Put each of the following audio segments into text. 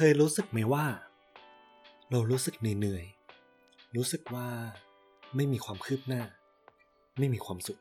เคยรู้สึกไหมว่า เรารู้สึกเหนื่อยๆ รู้สึกว่าไม่มีความคืบหน้า ไม่มีความสุข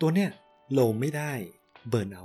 ตัวเนี้ยเราไม่ได้เบิร์นเอา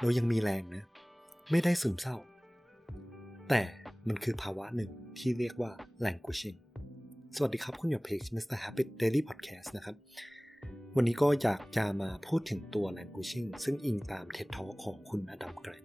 เรายังมีแรงนะ ไม่ได้ซึมเศร้า แต่มันคือภาวะหนึ่งที่เรียกว่า languishing สวัสดีครับ คุณอยู่เพจ Mr. Habit Daily Podcast นะครับ วันนี้ก็อยากจะมาพูดถึงตัว languishing ซึ่งอิงตาม TED Talk ของคุณอดัมแกรน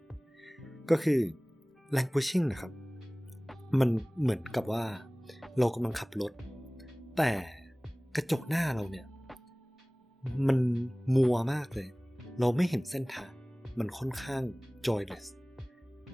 ก็คือ languishing นะครับ มันเหมือนกับว่าเรากำลังขับรถ แต่กระจกหน้าเราเนี่ย มันมัวมากเลย เราไม่เห็นเส้นทาง มันค่อนข้าง joyless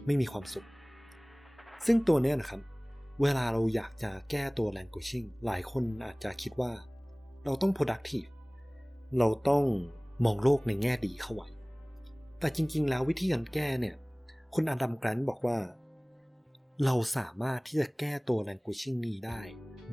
ไม่มีความสุข ซึ่งตัวเนี้ยนะครับ เวลาเราอยากจะแก้ตัว languishing หลายคนอาจจะคิดว่า เราต้อง productive เราต้องมองโลกในแง่ดีเข้าไว้ แต่จริงๆ แล้ววิธีการแก้เนี่ย คุณอดัมกรันบอกว่า เราสามารถที่จะแก้ตัว languishing นี้ได้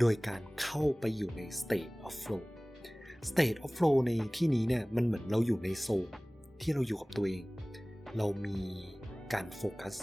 โดยการเข้าไปอยู่ใน state of flow state of flow ในที่นี้เนี่ยมันเหมือนเราอยู่ในโซนที่เราอยู่กับตัวเอง เรามีการโฟกัส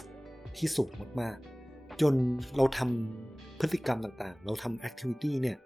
ที่สูงมากๆ จนเราทำพฤติกรรมต่างๆ เราทำ activity เนี่ย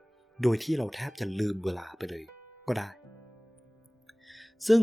โดยที่เราแทบจะลืมเวลาไปเลยก็ได้ ซึ่ง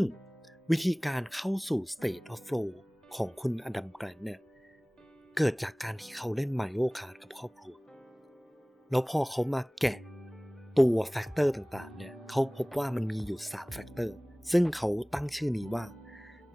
วิธีการเข้าสู่ state of flow ของคุณอดัมแกรนต์เนี่ยเกิดจากการที่เขาเล่น Mario Kart กับครอบครัว แล้วพอเขามาแกะตัว factor ต่างๆเนี่ยเขาพบว่ามันมีอยู่3 factor ซึ่งเขาตั้งชื่อนี้ว่า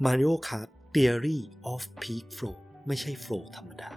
Mario Kart Theory of Peak Flow ไม่ใช่ flow ธรรมดา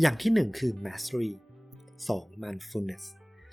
อย่างที่ 1 คือ Mastery 2 Mindfulness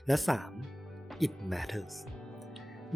และ 3 It Matters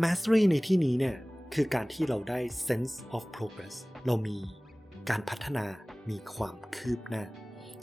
Mastery ในที่นี้เนี่ยคือการที่เราได้ sense of progress เรามี การพัฒนามีความคืบหน้า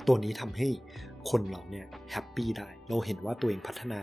ตัวนี้ทำให้คนเราเนี่ยแฮปปี้ได้ เราเห็นว่าตัวเองพัฒนา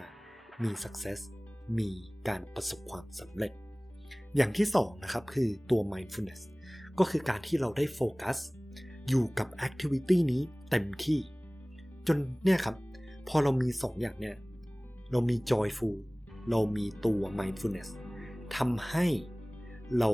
มี success มีการประสบความสำเร็จ อย่างที่สองนะครับคือตัว mindfulness ก็คือการที่เราได้โฟกัสอยู่กับ activity นี้เต็มที่ จนเนี่ยครับ พอเรามีสองอย่างเนี่ย เรามี joyful เรามีตัว mindfulness ทำให้เรา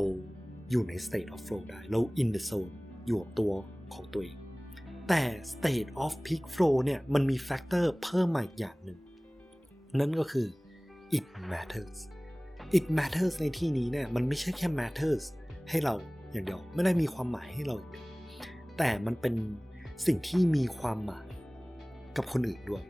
อยู่ใน state of flow ได้ เรา in the zone อยู่กับตัวของตัวเอง แต่ state of peak flow เนี่ยมันมี factor เพิ่มมาอีกอย่างหนึ่ง นั่นก็คือ it matters it matters ในที่นี้เนี่ยมันไม่ใช่แค่ matters ให้เราอย่างเดียว ไม่ได้มีความหมายให้เราอย่างเดียวแต่มันเป็นสิ่งที่มีความหมายกับคนอื่นด้วย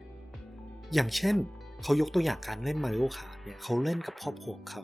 อย่างเช่นเขายกตัวอย่างการเล่นมาริโอคาร์เนี่ยเขาเล่นกับครอบครัวเขา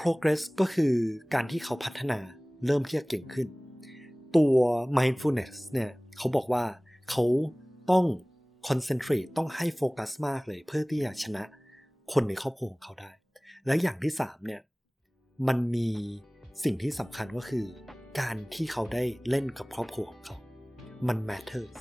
progress ก็คือการที่เขาพัฒนา เริ่มที่จะเก่งขึ้น ตัว mindfulness เนี่ยเขาบอกว่าเขาต้อง concentrate ต้องให้โฟกัสมากเลย เพื่อที่จะชนะคนในครอบครัวของเขาได้ และอย่างที่3เนี่ยมันมีสิ่งที่สำคัญก็คือ การที่เขาได้เล่นกับครอบครัวของเขา มัน matters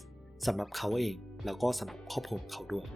สำหรับเขาเองแล้วก็สำหรับครอบครัวของเขาด้วย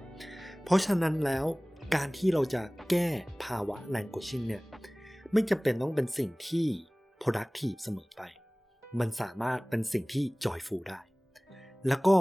เพราะฉะนั้นแล้วการที่เราจะแก้ภาวะ languishing เนี่ยไม่จำเป็นต้องเป็นสิ่งที่ productive เสมอไป มันสามารถเป็นสิ่งที่ joyful ได้ แล้วก็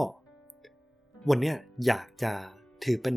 วันนี้อยากจะถือเป็น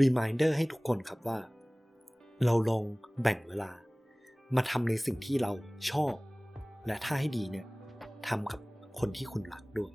reminder ให้ทุกคนครับว่า เราลองแบ่งเวลา มาทำในสิ่งที่เราชอบ และถ้าให้ดีเนี่ยทำกับคนที่คุณรักด้วย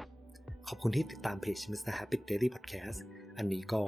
ขอบคุณที่ติดตามเพจ Mr. Happy Daily Podcast อันนี้ก็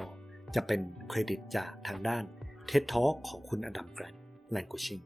จะเป็นเครดิตจากทางด้าน TED Talk ของคุณอดัมแกรน Languishing